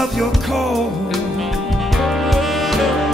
of your call.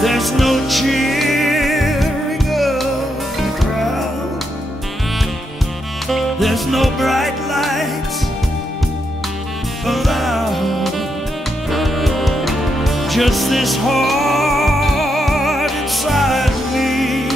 There's no cheering up the crowd. There's no bright lights allowed. Just this heart inside me.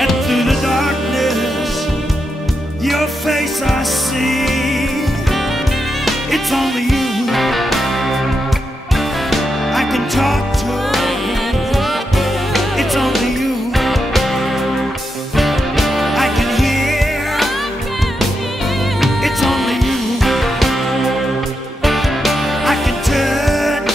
And through the darkness, your face I see. It's only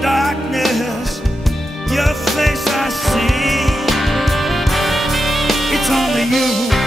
darkness, your face I see. It's only you.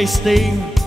place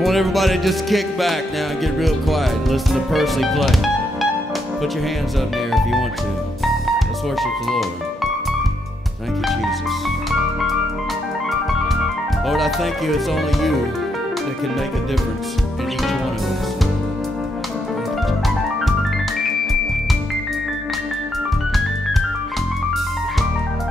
I want everybody to just kick back now and get real quiet and listen to Percy play. Put your hands up in the air if you want to. Let's worship the Lord. Thank you, Jesus. Lord, I thank you it's only you that can make a difference